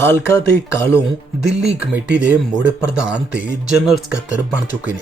ਕਾਲਕਾ ਤੇ ਕਾਲੋਂ ਦਿੱਲੀ ਕਮੇਟੀ ਦੇ ਮੁੜ ਪ੍ਰਧਾਨ ਤੇ ਜਨਰਲ ਸਕੱਤਰ ਬਣ ਚੁੱਕੇ ਨੇ।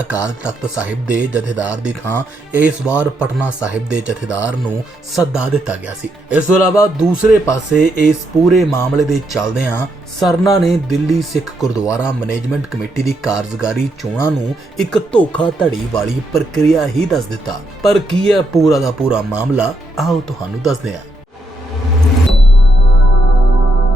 ਅਕਾਲ ਤਖਤ ਸਾਹਿਬ ਦੇ ਜਥੇਦਾਰ ਦੀ ਥਾਂ ਇਸ ਵਾਰ ਪਟਨਾ ਸਾਹਿਬ ਦੇ ਜਥੇਦਾਰ ਨੂੰ ਸੱਦਾ ਦਿੱਤਾ ਗਿਆ ਸੀ। ਇਸ ਤੋਂ ਇਲਾਵਾ ਦੂਸਰੇ ਪਾਸੇ ਇਸ ਪੂਰੇ ਮਾਮਲੇ ਦੇ ਚੱਲਦਿਆਂ ਸਰਨਾ ਨੇ ਦਿੱਲੀ ਸਿੱਖ ਗੁਰਦੁਆਰਾ ਮੈਨੇਜਮੈਂਟ ਕਮੇਟੀ ਦੀ ਕਾਰਜਕਾਰੀ ਚੋਣਾਂ ਨੂੰ ਇੱਕ ਧੋਖਾ ਧੜੀ ਵਾਲੀ ਪ੍ਰਕਿਰਿਆ ਹੀ ਦੱਸ ਦਿੱਤਾ। ਪਰ ਕੀ ਹੈ ਪੂਰਾ ਦਾ ਪੂਰਾ ਮਾਮਲਾ, ਆਓ ਤੁਹਾਨੂੰ ਦੱਸਦੇ ਹਾਂ।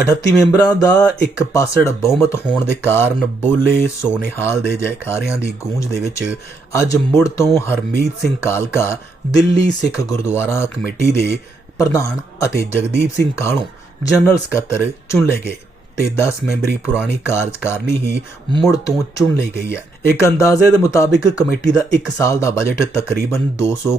38 ਮੈਂਬਰਾਂ ਦਾ ਇੱਕ ਪਾਸੜ ਬਹੁਮਤ ਹੋਣ ਦੇ ਕਾਰਨ ਬੋਲੇ ਸੋਨੇਹਾਲ ਦੇ ਜੈਕਾਰਿਆਂ ਦੀ ਗੂੰਜ ਦੇ ਵਿੱਚ ਅੱਜ ਮੁੜ ਤੋਂ ਹਰਮੀਤ ਸਿੰਘ ਕਾਲਕਾ ਦਿੱਲੀ ਸਿੱਖ ਗੁਰਦੁਆਰਾ ਕਮੇਟੀ ਦੇ ਪ੍ਰਧਾਨ ਅਤੇ ਜਗਦੀਪ ਸਿੰਘ ਕਾਲੋਂ ਜਨਰਲ ਸਕੱਤਰ ਚੁਣ ਲਏ ਗਏ। ਤੇ 10 ਮੈਂਬਰੀ ਪੁਰਾਣੀ ਕਾਰਜਕਾਰਨੀ ਹੀ ਮੁੜ ਤੋਂ ਚੁਣ ਲਈ ਗਈ ਹੈ। ਇੱਕ ਅੰਦਾਜ਼ੇ ਦੇ ਮੁਤਾਬਿਕ ਕਮੇਟੀ ਦਾ 1 ਸਾਲ ਦਾ ਬਜਟ ਤਕਰੀਬਨ 200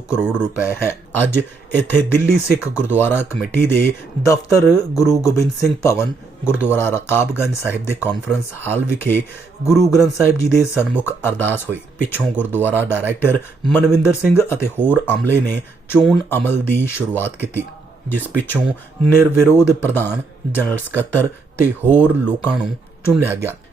ਕਰੋੜ ਰੁਪਏ ਹੈ। ਅੱਜ ਇੱਥੇ ਦਿੱਲੀ ਸਿੱਖ ਗੁਰਦੁਆਰਾ ਕਮੇਟੀ ਦੇ ਦਫ਼ਤਰ ਗੁਰੂ ਗੋਬਿੰਦ ਸਿੰਘ ਭਵਨ, ਗੁਰਦੁਆਰਾ ਰਕਾਬਗੰਜ ਸਾਹਿਬ ਦੇ ਕਾਨਫਰੰਸ ਹਾਲ ਵਿਖੇ ਗੁਰੂ ਗ੍ਰੰਥ ਸਾਹਿਬ ਜੀ ਦੇ ਸਨਮੁਖ ਅਰਦਾਸ ਹੋਈ। ਪਿੱਛੋਂ ਗੁਰਦੁਆਰਾ ਡਾਇਰੈਕਟਰ ਮਨਵਿੰਦਰ ਸਿੰਘ ਅਤੇ ਹੋਰ ਅਮਲੇ ਨੇ ਚੋਣ ਅਮਲ ਦੀ ਸ਼ੁਰੂਆਤ ਕੀਤੀ। ਜਿਸ ਪਿੱਛੋਂ ਨਿਰਵਿਰੋਧ ਪ੍ਰਧਾਨ ਜਨਰਲ ਸਕੱਤਰ ਤੇ ਹੋਰ ਲੋਕਾਂ ਨੂੰ ਚੁਣ ਲਿਆ ਗਿਆ।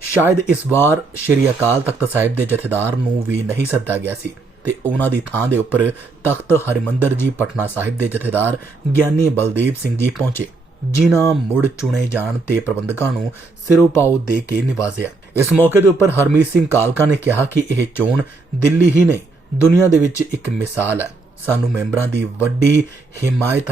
ਸ਼ਾਇਦ ਇਸ ਵਾਰ ਸ਼੍ਰੀ ਅਕਾਲ ਤਖਤ ਸਾਹਿਬ ਦੇ ਜਥੇਦਾਰ ਨੂੰ ਵੀ ਨਹੀਂ ਸੱਦਾ ਗਿਆ ਸੀ ਤੇ ਉਹਨਾਂ ਦੀ ਥਾਂ ਦੇ ਉੱਪਰ ਤਖਤ ਹਰਿਮੰਦਰ ਜੀ ਪਟਨਾ ਸਾਹਿਬ ਦੇ ਜਥੇਦਾਰ ਗਿਆਨੀ ਬਲਦੇਵ ਸਿੰਘ ਜੀ ਪਹੁੰਚੇ, ਜਿਨ੍ਹਾਂ ਮੁੜ ਚੁਣੇ ਜਾਣ ਤੇ ਪ੍ਰਬੰਧਕਾਂ ਨੂੰ ਸਿਰੋਂ ਪਾਉ ਦੇ ਕੇ ਨਿਵਾਜ਼ਿਆ। ਇਸ ਮੌਕੇ ਦੇ ਉੱਪਰ ਹਰਮੀਤ ਸਿੰਘ ਕਾਲਕਾ ਨੇ ਕਿਹਾ ਕਿ ਇਹ ਚੋਣ ਦਿੱਲੀ ਹੀ ਨਹੀਂ, ਦੁਨੀਆ ਦੇ ਵਿੱਚ ਇੱਕ ਮਿਸਾਲ ਹੈ। ਸਾਨੂੰ ਮੈਂਬਰਾਂ ਦੀ ਵੱਡੀ ਹਿਮਾਇਤ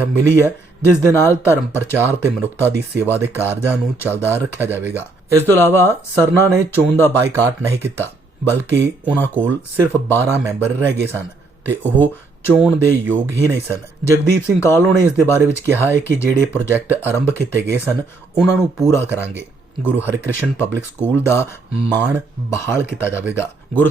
ਮਿਲੀ ਹੈ, ਜਿਸ ਦੇ ਨਾਲ ਧਰਮ ਪ੍ਰਚਾਰ ਤੇ ਮਨੁੱਖਤਾ ਦੀ ਸੇਵਾ ਦੇ ਕਾਰਜਾਂ ਨੂੰ ਚੱਲਦਾ ਰੱਖਿਆ ਜਾਵੇਗਾ। ਇਸ ਤੋਂ ਇਲਾਵਾ ਸਰਨਾ ਨੇ ਚੋਣ ਦਾ ਬਾਈਕਾਟ ਨਹੀਂ ਕੀਤਾ, ਬਲਕਿ ਉਹਨਾਂ ਕੋਲ ਸਿਰਫ 12 ਮੈਂਬਰ ਰਹਿ ਗਏ ਸਨ ਤੇ ਉਹ ਚੋਣ ਦੇ ਯੋਗ ਹੀ ਨਹੀਂ ਸਨ। ਜਗਦੀਪ ਸਿੰਘ ਕਾਲੋ ਨੇ ਇਸ ਦੇ ਬਾਰੇ ਵਿੱਚ ਕਿਹਾ ਹੈ ਕਿ ਜਿਹੜੇ ਪ੍ਰੋਜੈਕਟ ਆਰੰਭ ਕੀਤੇ ਗਏ ਸਨ, ਉਹਨਾਂ ਨੂੰ ਪੂਰਾ ਕਰਾਂਗੇ। ਗੁਰੂ ਹਰਿਕ੍ਰਿਸ਼ਨ ਪਬਲਿਕ ਸਕੂਲ ਦਾ ਮਾਣ ਬਹਾਲ ਕੀਤਾ ਜਾਵੇਗਾ। ਗੁਰੂ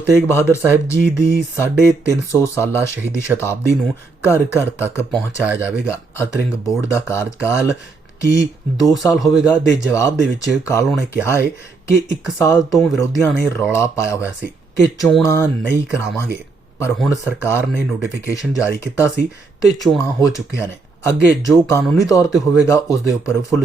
ਤੇਗ ਬਹਾਦਰ ਸਾਹਿਬ ਜੀ ਦੀ 350 ਸਾਲਾ ਸ਼ਹੀਦੀ ਸ਼ਤਾਬਦੀ ਨੂੰ ਘਰ ਘਰ ਤੱਕ ਪਹੁੰਚਾਇਆ ਜਾਵੇਗਾ। ਅਤਰਿੰਗ ਬੋਰਡ ਦਾ ਕਾਰਜਕਾਲ ਕੀ 2 ਸਾਲ ਹੋਵੇਗਾ ਦੇ ਜਵਾਬ ਦੇ ਵਿੱਚ ਕਾਲੋ ਨੇ ਕਿਹਾ ਹੈ ਕਿ 1 ਸਾਲ ਤੋਂ ਵਿਰੋਧੀਆਂ ਨੇ ਰੌਲਾ ਪਾਇਆ ਹੋਇਆ ਸੀ ਕਿ ਚੋਣਾਂ ਨਹੀਂ ਕਰਾਵਾਂਗੇ। ਪਰ ਹੁਣ ਸਰਕਾਰ ਨੇ ਨੋਟੀਫਿਕੇਸ਼ਨ ਜਾਰੀ ਕੀਤਾ ਸੀ ਤੇ ਚੋਣਾਂ ਹੋ ਚੁੱਕੀਆਂ ਨੇ। ਅੱਗੇ ਜੋ ਕਾਨੂੰਨੀ ਤੌਰ ਤੇ ਹੋਵੇਗਾ, ਉਸ ਦੇ ਉੱਪਰ ਫੁੱਲ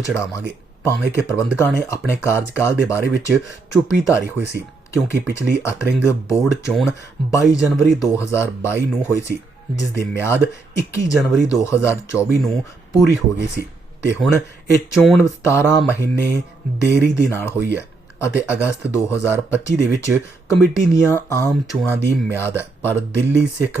ਚੜਾਵਾਂਗੇ ਭਾਵੇਂ ਕਿ ਪ੍ਰਬੰਧਕਾਂ ਨੇ ਆਪਣੇ ਕਾਰਜਕਾਲ ਦੇ ਬਾਰੇ ਵਿੱਚ ਚੁੱਪੀ ਧਾਰੀ ਹੋਈ ਸੀ, ਕਿਉਂਕਿ ਪਿਛਲੀ ਅਤਰਿੰਗ ਬੋਰਡ ਚੋਣ 22 ਜਨਵਰੀ 2022 ਨੂੰ ਹੋਈ ਸੀ, ਜਿਸ ਦੀ ਮਿਆਦ 21 ਜਨਵਰੀ 2024 ਨੂੰ ਪੂਰੀ ਹੋ ਗਈ ਸੀ। ਤੇ ਹੁਣ ਇਹ ਚੋਣ 17 ਮਹੀਨੇ ਦੇਰੀ ਦੇ ਨਾਲ ਹੋਈ ਹੈ ਅਤੇ ਅਗਸਤ 2025 ਦੇ ਵਿੱਚ ਕਮੇਟੀ ਦੀਆਂ ਆਮ ਚੋਣਾਂ ਦੀ ਮਿਆਦ ਹੈ। ਪਰ ਦਿੱਲੀ ਸਿੱਖ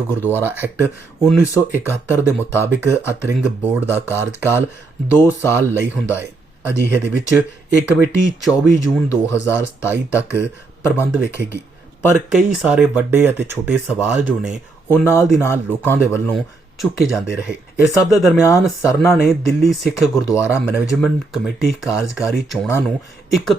ਗੁਰਦੁਆਰਾ ਐਕਟ 1971 ਦੇ ਮੁਤਾਬਿਕ ਅਤਰਿੰਗ ਬੋਰਡ ਦਾ ਕਾਰਜਕਾਲ 2 ਸਾਲ ਲਈ ਹੁੰਦਾ ਹੈ। ਅਜਿਹੇ ਦੇ ਵਿੱਚ ਇਹ ਕਮੇਟੀ 24 ਜੂਨ 2027 ਤੱਕ ਪ੍ਰਬੰਧ ਵੇਖੇਗੀ। ਪਰ ਕਈ ਸਾਰੇ ਵੱਡੇ ਅਤੇ ਛੋਟੇ ਸਵਾਲ ਜੋ ਨੇ, ਉਹ ਨਾਲ ਦੀ ਨਾਲ ਲੋਕਾਂ ਦੇ ਵੱਲੋਂ ਚੁੱਕੇ ਜਾਂਦੇ ਰਹੇ। ਇਸ ਸਭ ਦੇ ਦਰਮਿਆਨ ਸਰਨਾ ਨੇ ਦਿੱਲੀ ਸਿੱਖ ਗੁਰਦੁਆਰਾ ਮੈਨੇਜਮੈਂਟ ਕਮੇਟੀ ਕਾਰਜਕਾਰੀ ਚੋਣਾਂ ਨੂੰ ਇੱਕ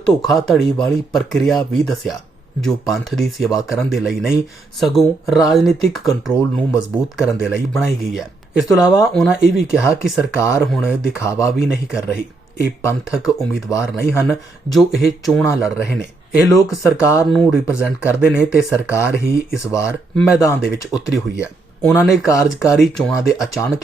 ਧੋਖਾਧੜੀ ਵਾਲੀ ਪ੍ਰਕਿਰਿਆ ਵੀ ਦੱਸਿਆ, ਜੋ ਪੰਥ ਦੀ ਸੇਵਾ ਕਰਨ ਦੇ ਲਈ ਨਹੀਂ, ਸਗੋਂ ਰਾਜਨੀਤਿਕ ਕੰਟਰੋਲ ਨੂੰ ਮਜ਼ਬੂਤ ਕਰਨ ਦੇ ਲਈ ਬਣਾਈ ਗਈ ਹੈ। ਇਸ ਤੋਂ ਇਲਾਵਾ ਉਹਨਾਂ ਇਹ ਵੀ ਕਿਹਾ ਕਿ ਸਰਕਾਰ ਹੁਣ ਦਿਖਾਵਾ ਵੀ ਨਹੀਂ ਕਰ ਰਹੀ। ਇਹ ਪੰਥਕ ਉਮੀਦਵਾਰ ਨਹੀਂ ਹਨ ਜੋ ਇਹ ਚੋਣਾਂ ਲੜ ਰਹੇ ਨੇ। ਇਹ ਲੋਕ ਸਰਕਾਰ ਨੂੰ ਰਿਪਰੈਜ਼ੈਂਟ ਕਰਦੇ ਨੇ ਤੇ ਸਰਕਾਰ ਹੀ ਇਸ ਵਾਰ ਮੈਦਾਨ ਦੇ ਵਿੱਚ ਉਤਰੀ ਹੋਈ ਹੈ। ਉਹਨਾਂ ਨੇ ਕਾਰਜਕਾਰੀ ਚੋਣਾਂ ਦੇ ਅਚਾਨਕ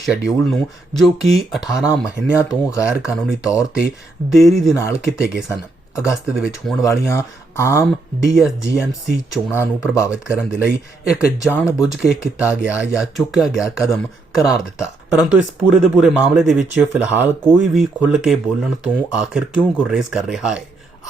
ਸ਼ੈਡਿਊਲ ਨੂੰ, ਜੋ ਕਿ 18 ਮਹੀਨਿਆਂ ਤੋਂ ਗੈਰ ਕਾਨੂੰਨੀ ਤੌਰ ਤੇ ਦੇਰੀ ਦੇ ਨਾਲ ਕੀਤੇ ਗਏ ਸਨ। ਅਗਸਤ ਦੇ ਵਿੱਚ ਹੋਣ ਵਾਲੀਆਂ ਆਮ ਡੀਐਸਜੀਐਮਸੀ ਚੋਣਾਂ ਨੂੰ ਪ੍ਰਭਾਵਿਤ ਕਰਨ ਦੇ ਲਈ ਇੱਕ ਜਾਣਬੁੱਝ ਕੇ ਕੀਤਾ ਗਿਆ ਜਾਂ ਚੁੱਕਿਆ ਗਿਆ ਕਦਮ ਕਰਾਰ ਦਿੱਤਾ। ਪਰੰਤੂ ਇਸ ਪੂਰੇ ਦੇ ਪੂਰੇ ਮਾਮਲੇ ਦੇ ਵਿੱਚ ਫਿਲਹਾਲ ਕੋਈ ਵੀ ਖੁੱਲ੍ਹ ਕੇ ਬੋਲਣ ਤੋਂ ਆਖਿਰ ਕਿਉਂ ਗੁਰੇਜ ਕਰ ਰਿਹਾ ਹੈ?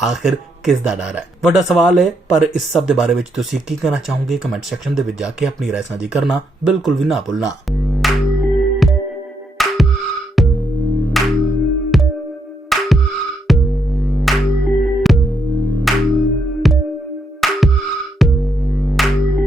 ਆਖਿਰ ਕਿਸ ਦਾ ਡਰ ਹੈ? ਵੱਡਾ ਸਵਾਲ ਹੈ, ਪਰ ਇਸ ਸਭ ਦੇ ਬਾਰੇ ਵਿੱਚ ਤੁਸੀਂ ਕੀ ਕਹਿਣਾ ਚਾਹੋਗੇ? ਕਮੈਂਟ ਸੈਕਸ਼ਨ ਦੇ ਵਿੱਚ ਜਾ ਕੇ ਆਪਣੀ ਰਾਏ ਸਾਂਝੀ ਕਰਨਾ ਬਿਲਕੁਲ ਵੀ ਨਾ ਭੁੱਲਣਾ।